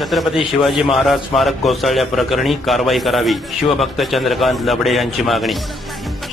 छत्रपती शिवाजी महाराज स्मारक कोसळल्याप्रकरणी कारवाई करावी शिवभक्त चंद्रकांत लबडे यांची मागणी.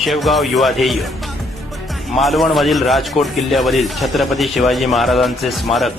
शेवगाव युवा ध्येय. मालवणमधील राजकोट किल्ल्यावरील छत्रपती शिवाजी महाराजांचे स्मारक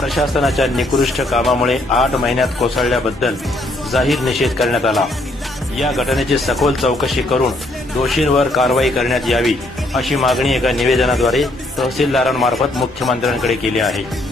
प्रशासनाच्या निकृष्ट कामामुळे आठ महिन्यात कोसळल्याबद्दल जाहीर निषेध करण्यात आला. या घटनेची सखोल चौकशी करून दोषींवर कारवाई करण्यात यावी अशी मागणी एका निवेदनाद्वारे तहसीलदारांमार्फत मुख्यमंत्र्यांकडे केली आहे.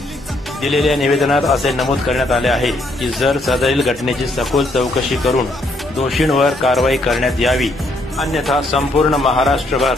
दिलेल्या निवेदनात असे नमूद करण्यात आले आहे की जर सदरील घटनेची सखोल चौकशी करून दोषींवर कारवाई करण्यात यावी अन्यथा संपूर्ण महाराष्ट्रभर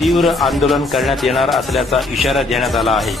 तीव्र आंदोलन करण्यात येणार असल्याचा इशारा देण्यात आला आहे.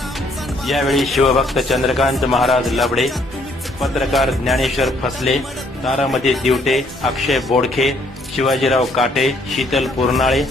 यावेळी शिवभक्त चंद्रकांत महाराज लबडे पत्रकार ज्ञानेश्वर फसले तारामती दिवटे अक्षय बोडखे शिवाजीराव काटे शीतल पुरनाळे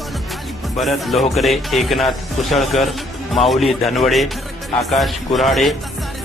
भरत लोहकरे एकनाथ कुसळकर माऊली धनवडे आकाश कुऱ्हाडे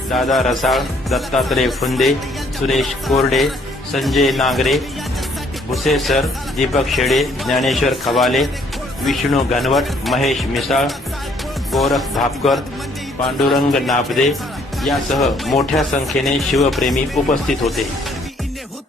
दादा रसाळ दत्तात्रय फुंदे सुरेश कोरडे संजय नांगरे भुसेसर दीपक शेडे ज्ञानेश्वर खवाले विष्णू घनवट महेश मिसाळ गोरख भापकर पांडुरंग नाबदे यासह मोठ्या संख्येने शिवप्रेमी उपस्थित होते.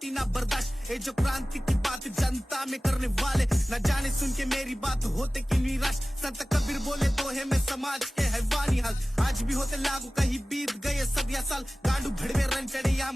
होती ना बर्दाश्त। ये जो क्रांति की बात जनता में करने वाले। न जाने सुन के मेरी बात होते कि निराश। संत कबीर बोले तो है, मैं समाज के हैवानी हाल। आज भी होते लागू, कहीं बीत गए सब या साल। गांडू भड़वे रन चढ़े या